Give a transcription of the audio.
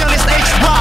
youngest H1